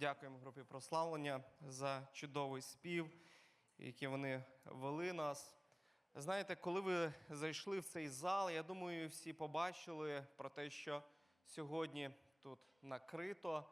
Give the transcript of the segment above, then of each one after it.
Дякуємо групі прославлення за чудовий спів, який вони вели нас. Знаєте, коли ви зайшли в цей зал, я думаю, всі побачили про те, що сьогодні тут накрито.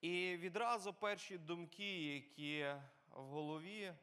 І відразу перші думки, які в голові,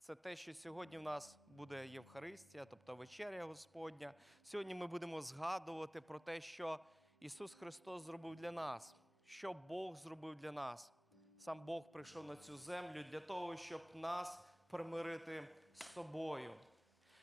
це те, що сьогодні в нас буде Євхаристія, тобто вечеря Господня. Сьогодні ми будемо згадувати про те, що Ісус Христос зробив для нас, що Бог зробив для нас. Сам Бог прийшов на цю землю для того, щоб нас примирити з собою.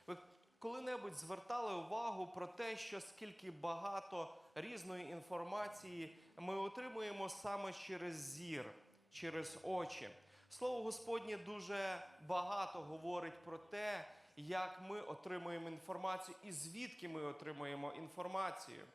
Ви коли-небудь звертали увагу про те, що скільки багато різної інформації ми отримуємо саме через зір, через очі. Слово Господнє дуже багато говорить про те, як ми отримуємо інформацію і звідки ми отримуємо інформацію.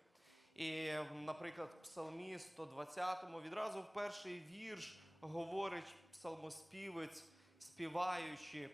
І, наприклад, в Псалмі 120 відразу в перший вірш говорить псалмоспівець, співаючи,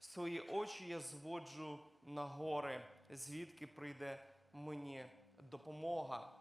свої очі я зводжу на гори, звідки прийде мені допомога.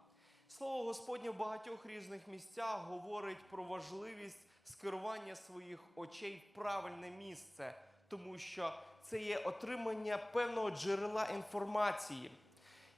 Слово Господнє в багатьох різних місцях говорить про важливість скерування своїх очей в правильне місце, тому що це є отримання певного джерела інформації.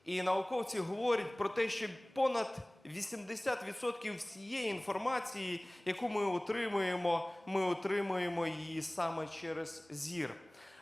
І науковці говорять про те, що понад 80% всієї інформації, яку ми отримуємо, ми отримуємо її саме через зір.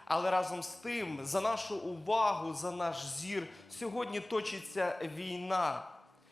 Але разом з тим, за нашу увагу, за наш зір, сьогодні точиться війна.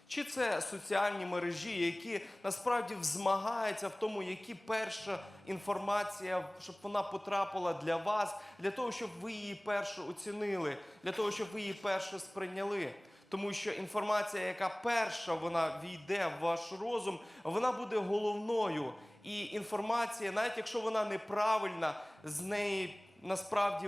Чи це соціальні мережі, які насправді змагаються в тому, які перша інформація, щоб вона потрапила для вас, для того, щоб ви її першу оцінили, для того, щоб ви її першу сприйняли. Тому що інформація, яка перша вона війде в ваш розум, вона буде головною. І інформація, навіть якщо вона неправильна, з неї насправді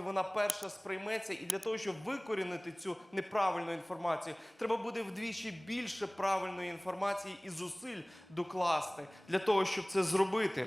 вона перша сприйметься, і для того, щоб викорінити цю неправильну інформацію, треба буде вдвічі більше правильної інформації і зусиль докласти для того, щоб це зробити.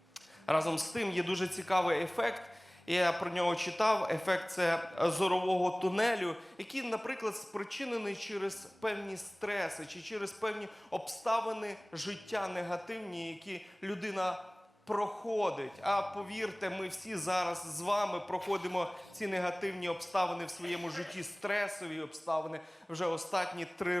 Разом з тим є дуже цікавий ефект. Я про нього читав. Ефект це зорового тунелю, який, наприклад, спричинений через певні стреси чи через певні обставини життя негативні, які людина проходить. А повірте, ми всі зараз з вами проходимо ці негативні обставини в своєму житті, стресові обставини вже останні три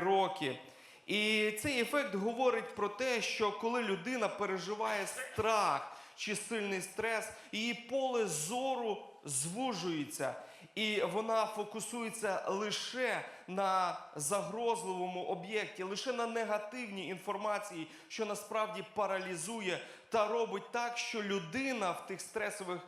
роки. І цей ефект говорить про те, що коли людина переживає страх чи сильний стрес, її поле зору звужується, і вона фокусується лише на загрозливому об'єкті, лише на негативній інформації, що насправді паралізує та робить так, що людина в тих стресових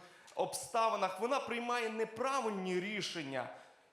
обставинах вона приймає неправильні рішення.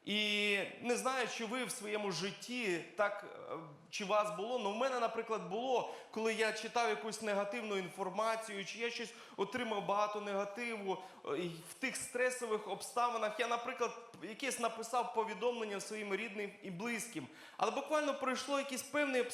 І не знаю, чи ви в своєму житті так е, чи вас було. але в мене, наприклад, було, коли я читав якусь негативну інформацію, чи я щось отримав багато негативу е, в тих стресових обставинах. Я, наприклад, якесь написав повідомлення своїм рідним і близьким. Але буквально пройшло якийсь певний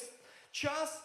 час,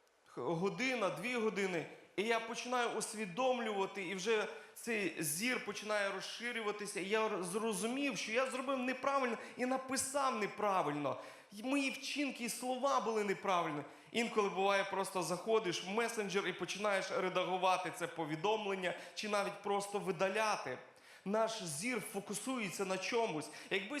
година, дві години, і я починаю усвідомлювати, і вже цей зір починає розширюватися. І я зрозумів, що я зробив неправильно і написав неправильно. І мої вчинки і слова були неправильні. Інколи буває, просто заходиш в месенджер і починаєш редагувати це повідомлення, чи навіть просто видаляти. Наш зір фокусується на чомусь. Якби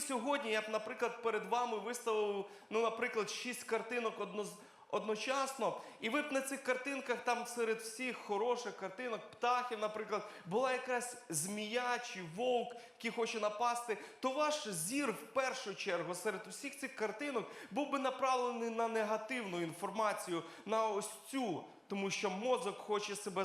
сьогодні я б, наприклад, перед вами виставив, ну, наприклад, шість картинок одноз одночасно, і ви б на цих картинках, там серед всіх хороших картинок, птахів, наприклад, була якась змія чи вовк, який хоче напасти, то ваш зір в першу чергу серед усіх цих картинок був би направлений на негативну інформацію, на ось цю. Тому що мозок хоче себе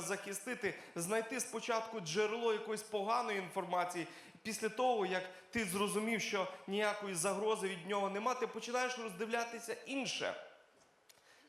захистити, знайти спочатку джерело якоїсь поганої інформації. Після того, як ти зрозумів, що ніякої загрози від нього нема, ти починаєш роздивлятися інше.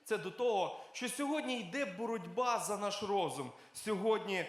Це до того, що сьогодні йде боротьба за наш розум. Сьогодні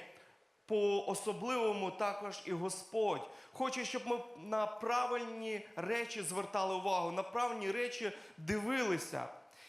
по-особливому також і Господь хоче, щоб ми на правильні речі звертали увагу, на правильні речі дивилися.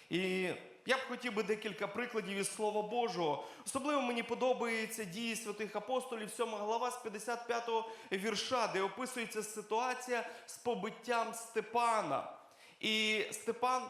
І я б хотів би декілька прикладів із Слова Божого. Особливо мені подобається дії святих апостолів, 7 глава з 55 вірша, де описується ситуація з побиттям Степана. І Степан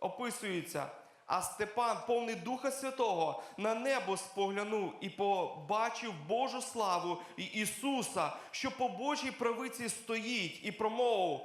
описується. А Степан, повний Духа Святого, на небо споглянув і побачив Божу славу і Ісуса, що по Божій правиці стоїть, і промовив: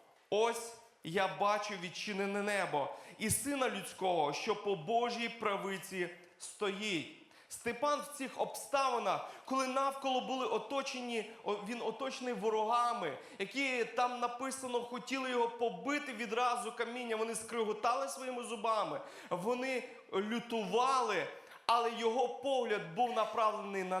Ось я бачу відчинене небо і сина людського, що по Божій правиці стоїть. Степан в цих обставинах, коли навколо були оточені, він оточений ворогами, які там написано, хотіли його побити відразу каміння. Вони скриготали своїми зубами, вони лютували, але його погляд був направлений на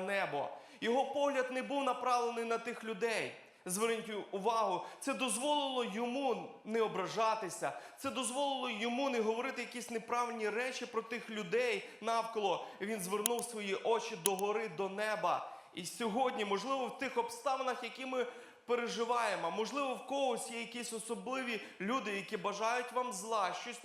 небо. Його погляд не був направлений на тих людей. Зверніть увагу, це дозволило йому не ображатися, це дозволило йому не говорити якісь неправильні речі про тих людей навколо. Він звернув свої очі догори, до неба. І сьогодні, можливо, в тих обставинах, які ми переживаємо, можливо, в когось є якісь особливі люди, які бажають вам зла, щось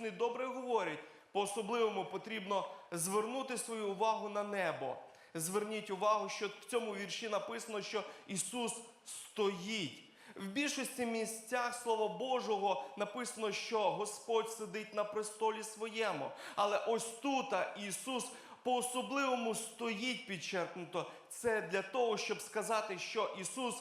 недобре говорять. По-особливому потрібно звернути свою увагу на небо. Зверніть увагу, що в цьому вірші написано, що Ісус стоїть. В більшості місцях Слова Божого написано, що Господь сидить на престолі своєму. Але ось тут Ісус по-особливому стоїть підчеркнуто. Це для того, щоб сказати, що Ісус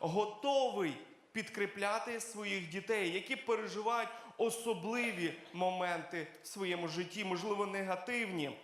готовий підкріпляти своїх дітей, які переживають особливі моменти в своєму житті, можливо, негативні.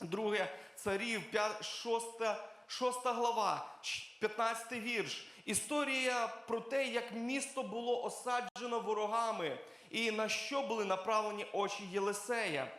Друге царів, 6, 6 глава, 15 вірш. Історія про те, як місто було осаджено ворогами і на що були направлені очі Єлисея.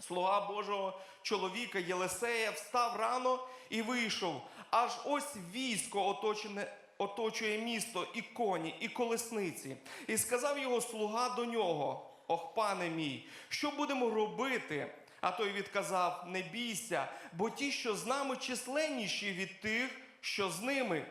Слуга Божого чоловіка Єлисея встав рано і вийшов. Аж ось військо оточене. Оточує місто і коні, і колесниці. І сказав його слуга до нього: Ох, пане мій, що будемо робити? А той відказав: Не бійся, бо ті, що з нами, численніші від тих, що з ними.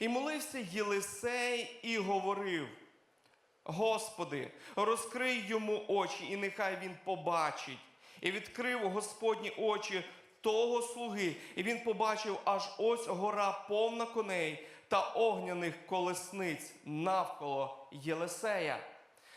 І молився Єлисей і говорив: Господи, розкрий йому очі, і нехай він побачить. І відкрив Господні очі того слуги, і він побачив аж ось гора повна коней та огняних колесниць навколо Єлисея.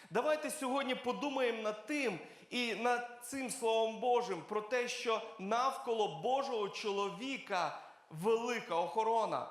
Давайте сьогодні подумаємо над тим і над цим Словом Божим про те, що навколо Божого чоловіка велика охорона.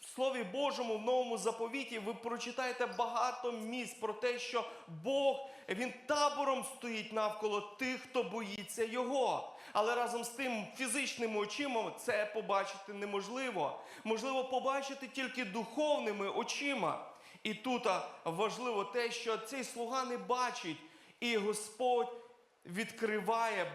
В Слові Божому в новому заповіті ви прочитаєте багато місць про те, що Бог він табором стоїть навколо тих, хто боїться його. Але разом з тим фізичними очима це побачити неможливо. Можливо, побачити тільки духовними очима. І тут важливо те, що цей слуга не бачить, і Господь відкриває,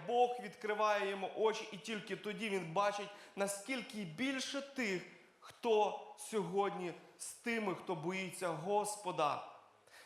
Бог відкриває йому очі, і тільки тоді він бачить, наскільки більше тих, хто сьогодні з тими, хто боїться Господа.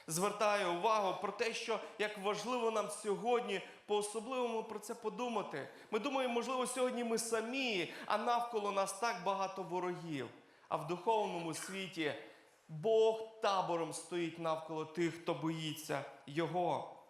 Звертаю увагу про те, що як важливо нам сьогодні по-особливому про це подумати. Ми думаємо, можливо, сьогодні ми самі, а навколо нас так багато ворогів. А в духовному світі Бог табором стоїть навколо тих, хто боїться Його.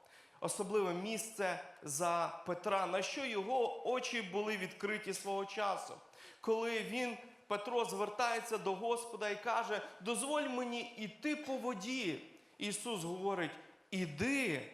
Особливе місце за Петра, на що його очі були відкриті свого часу, коли він, Петро, звертається до Господа і каже: дозволь мені іти по воді. Ісус говорить: іди.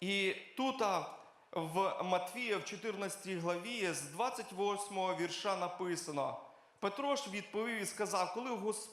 І тут в Матвія, в 14 главі, з 28 вірша написано: Петро ж відповів і сказав: коли, Гос...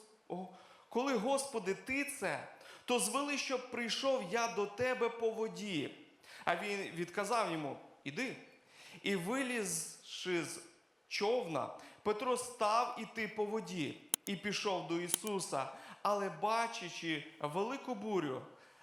Коли Господи, ти це, то звели, щоб прийшов я до тебе по воді. А він відказав йому: Іди. І вилізши з човна, Петро став іти по воді і пішов до Ісуса, але, бачачи велику бурю,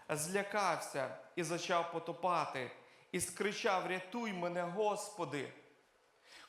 злякався і почав потопати, і скричав: Рятуй мене, Господи!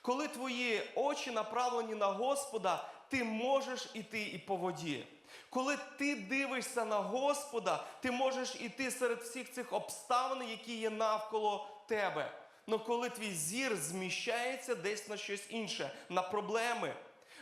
Коли твої очі направлені на Господа, ти можеш іти і по воді. Коли ти дивишся на Господа, ти можеш іти серед всіх цих обставин, які є навколо тебе. Но коли твій зір зміщається десь на щось інше, на проблеми,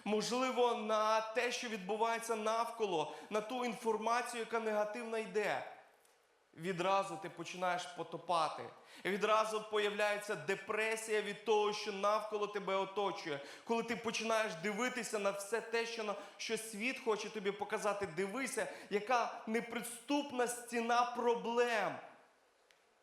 можливо, на те, що відбувається навколо, на ту інформацію, яка негативно йде, відразу ти починаєш потопати. Відразу появляється депресія від того, що навколо тебе оточує. Коли ти починаєш дивитися на все те, що, що світ хоче тобі показати, дивися, яка неприступна стіна проблем.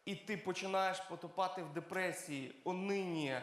і ти починаєш потопати в депресії, унині,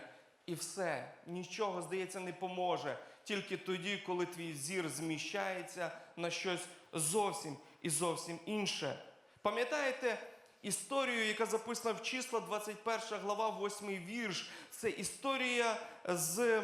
і все. Нічого, здається, не поможе. Тільки тоді, коли твій зір зміщається на щось зовсім і зовсім інше. Пам'ятаєте історію, яка записана в числа 21 глава, 8 вірш? Це історія з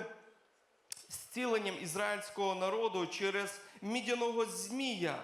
зціленням ізраїльського народу через мідяного змія.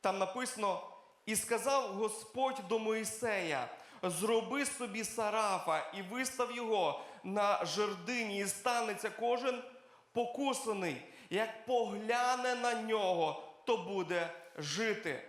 Там написано: і сказав Господь до Моїсея: зроби собі сарафа і вистав його на жердині, і станеться кожен покусаний. Як погляне на нього, то буде жити.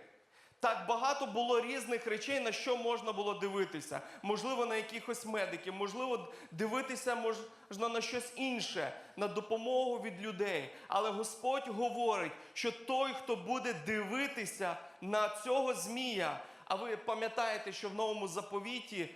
Так багато було різних речей, на що можна було дивитися. Можливо, на якихось медиків, можливо, дивитися можна на щось інше, на допомогу від людей. Але Господь говорить, що той, хто буде дивитися на цього змія, а ви пам'ятаєте, що в новому заповіті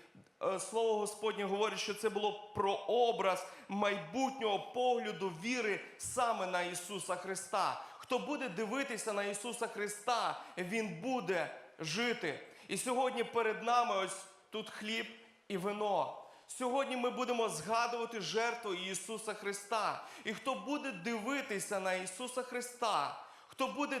слово Господнє говорить, що це було прообраз майбутнього погляду віри саме на Ісуса Христа. Хто буде дивитися на Ісуса Христа, Він буде жити. І сьогодні перед нами ось тут хліб і вино. Сьогодні ми будемо згадувати жертву Ісуса Христа. І хто буде дивитися на Ісуса Христа, хто буде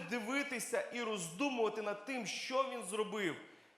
дивитися і роздумувати над тим, що Він зробив,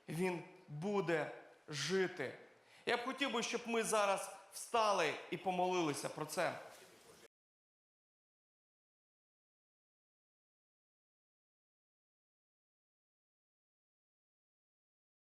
Він буде жити. Я б хотів би, щоб ми зараз встали і помолилися про це.